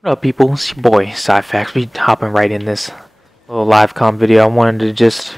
What up, people? It's your boy, Syphax. We hopping right in this little live com video. I wanted to just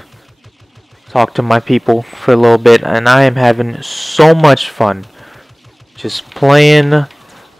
talk to my people for a little bit, and I am having so much fun just playing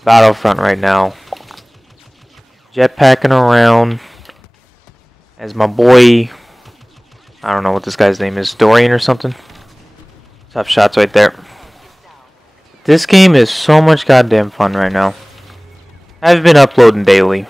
Battlefront right now. Jetpacking around as my boy, I don't know what this guy's name is, Dorian or something. Tough shots right there. This game is so much goddamn fun right now. I've been uploading daily.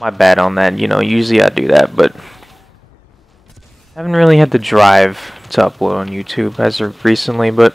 My bad on that. You know, usually I do that, but I haven't really had the drive to upload on YouTube as of recently, but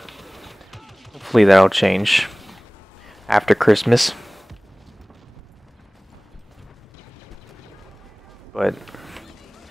hopefully that'll change after Christmas. But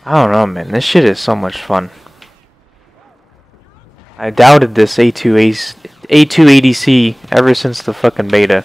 I don't know, man. This shit is so much fun. I doubted this A2 A2 ADC ever since the fucking beta.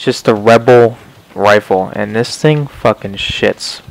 It's just a rebel rifle, and this thing fucking shits.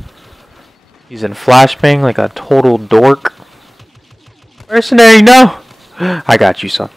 Using flashbang like a total dork. Mercenary, no! I got you, son.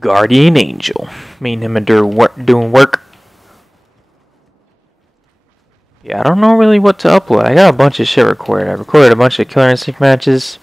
Guardian Angel. Me and him are work, doing work. Yeah, I don't know really what to upload. I got a bunch of shit recorded. I recorded a bunch of Killer Instinct matches.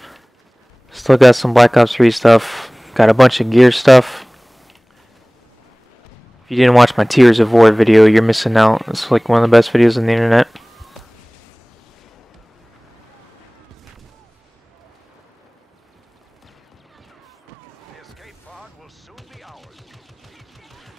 Still got some Black Ops 3 stuff. Got a bunch of gear stuff. If you didn't watch my Gears of War video, you're missing out. It's like one of the best videos on the internet.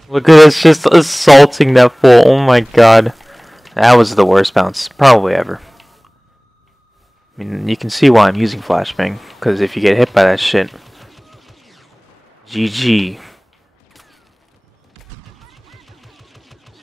Look at this, just assaulting that fool. Oh my god. That was the worst bounce, probably ever. I mean, you can see why I'm using flashbang. Because if you get hit by that shit, GG.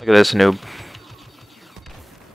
Look at this noob.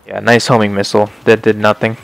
Yeah, nice homing missile. That did nothing.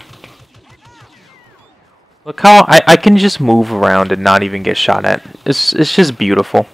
Look how I, I can just move around and not even get shot at. It's, it's just beautiful.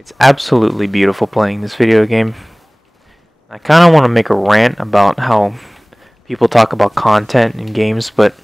It's absolutely beautiful playing this video game. I kind of want to make a rant about how people talk about content in games, but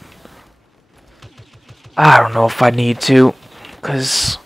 I don't know if I need to, because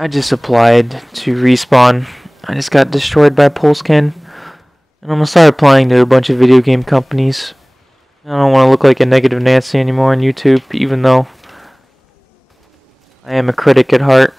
I just applied to Respawn I just got destroyed by Pulse Cannon. And I'm gonna start applying to a bunch of video game companies. I don't want to look like a negative Nancy anymore on YouTube, even though I am a critic at heart.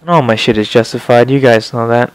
And all my shit is justified, you guys know that.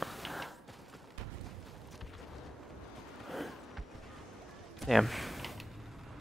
Damn.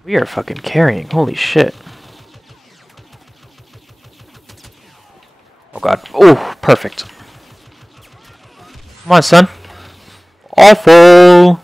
We are fucking carrying, holy shit. Oh god. Oh, perfect. Come on, son. Awful.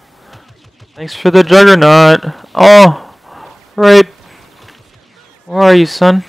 Thanks for the juggernaut. Oh, right. Where are you, son?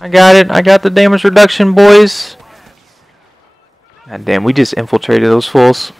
I got it. I got the damage reduction, boys. God damn, we just infiltrated those fools.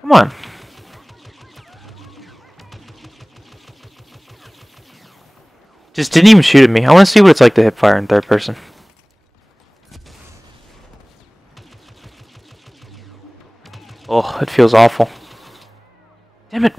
Come on. Just didn't even shoot at me. I want to see what it's like to hip fire in third person. Oh, it feels awful. Damn it.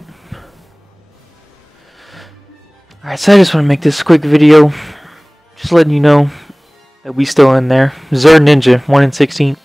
Alright, so I just want to make this quick video. Just letting you know that we still in there. Zerd Ninja, 1 in 16.